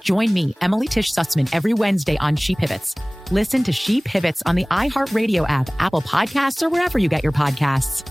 Join me, Emily Tish Sussman, every Wednesday on She Pivots. Listen to She Pivots on the iHeartRadio app, Apple Podcasts, or wherever you get your podcasts.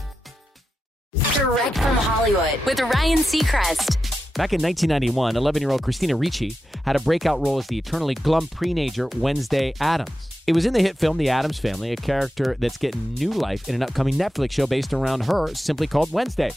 Direct from Hollywood with Ryan Seacrest. Back in 1991, 11 year old Christina Ricci had a breakout role as the eternally glum teenager Wednesday Addams. It was in the hit film The Addams Family, a character that's getting new life in an upcoming Netflix show based around her, simply called Wednesday.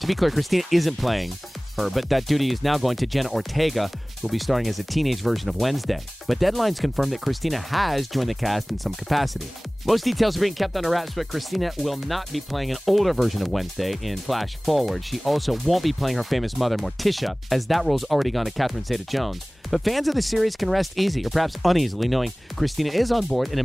To be clear, Christina isn't playing her, but that duty is now going to Jenna Ortega, who will be starring as a teenage version of Wednesday. But deadlines confirm that Christina has joined the cast in some capacity. Most details are being kept under wraps, but Christina will not be playing an older version of Wednesday in Flash Forward. She also won't be playing her famous mother, Morticia, as that role's already gone to Catherine Zeta Jones. But fans of the series can rest easy, or perhaps uneasily, knowing Christina is on board in a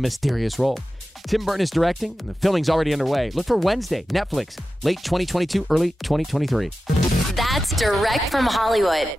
mysterious role. Tim Burton is directing, and the filming's already underway. Look for Wednesday, Netflix, late 2022, early 2023. That's direct from Hollywood.